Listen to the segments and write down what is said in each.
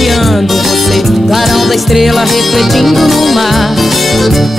anunciando você. Clarão da estrela refletindo no mar.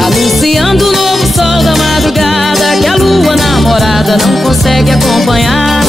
Anunciando o novo sol da madrugada Que a lua namorada não consegue acompanhar.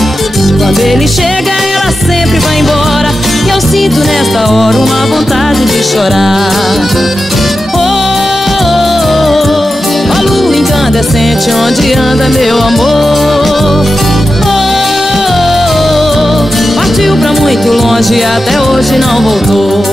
Quando ele chega ela sempre vai embora. E eu sinto nesta hora uma vontade de chorar. Oh, oh, oh, A lua incandescente onde anda meu amor longe até hoje não voltou.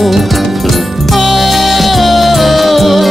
Oh,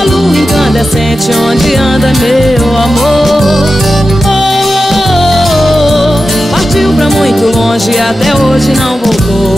A lua incandescente onde anda meu amor. Oh, Partiu pra muito longe até hoje não voltou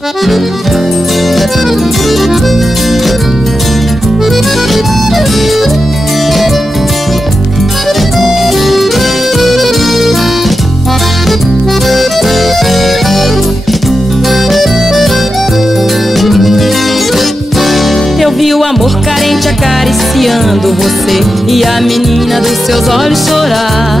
o amor carente acariciando você E a menina dos seus olhos chorar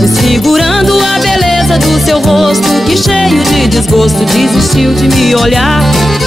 Desfigurando a beleza do seu rosto Que cheio de desgosto desistiu de me olhar.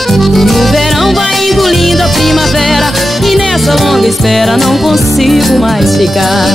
No verão vai engolindo a primavera E nessa longa espera não consigo mais ficar.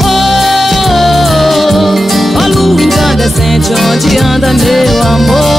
Oh, oh, oh a lua incandescente onde anda meu amor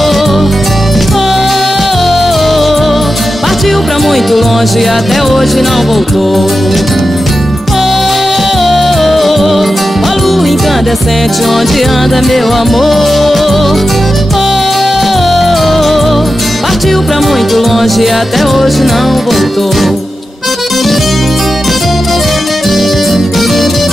muito longe, até hoje não voltou. Oh, oh, a lua incandescente, onde anda meu amor? Oh, partiu pra muito longe, até hoje não